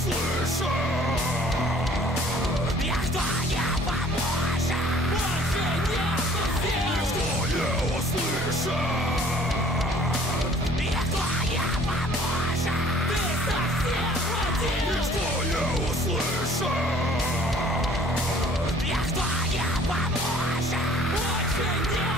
услышит Никто не поможет Больше сил Никто не услышит Никто не поможет Ты совсем один Никто не услышит Никто не поможет Больше сил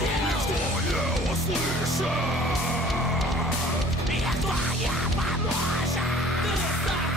Никто не услышит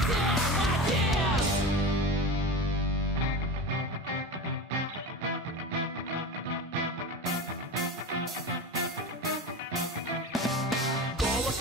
Голос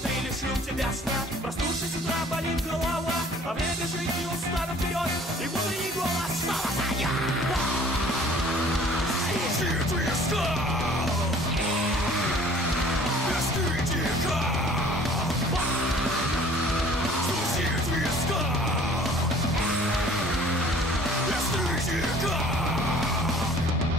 ты лишил тебя сна. Проснувшись с болит голова. А время бежит неустанно вперед И внутренний голос снова зовет Звучит виска Бесстыдника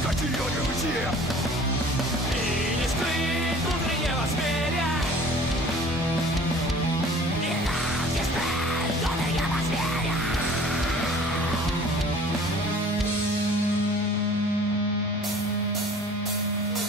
Как от нее не уйти И не скрыть внутреннего зверя И нам не скрыть внутреннего зверя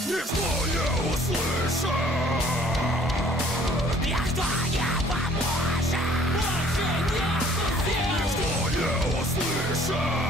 Никто не услышит Никто не поможет Больше сил Никто не услышит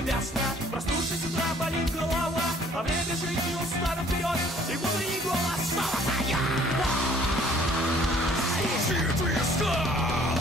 тебя сна Проснувшись утра болит голова. А время бежит неустанно вперед. И внутренний голос снова Звучит виска Бесстыдника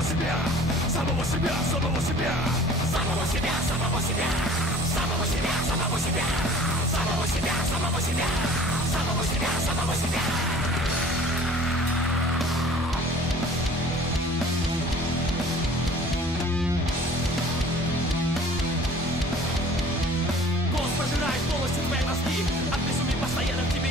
самого себя Самого себя, самого себя Самого себя, самого себя Самого себя, самого себя Самого себя, самого себя Самого себя, самого себя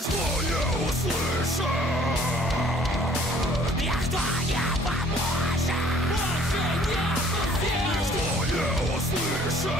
Никто не услышит Никто не поможет Больше нету сил Никто не услышит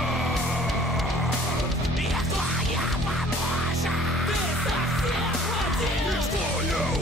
Никто не поможет Ты совсем один Никто не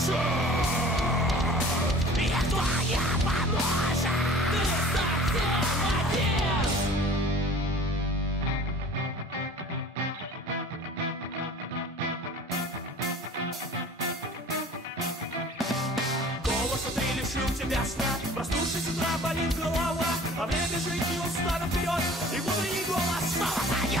Проснувшись с утра болит голова А время бежит неустанно вперед И внутренний голос снова зовет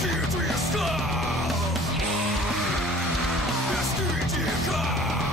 Слушай твиста Без критика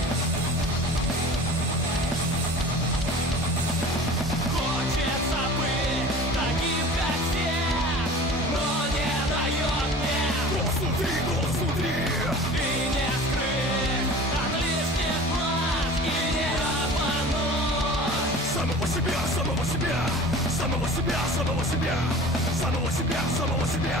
себя Самого себя, самого себя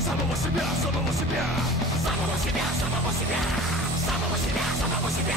Самого себя, самого себя Самого себя, самого себя Самого себя, самого себя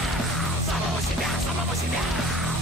Самого себя, самого себя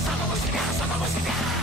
Самого себя, самого себя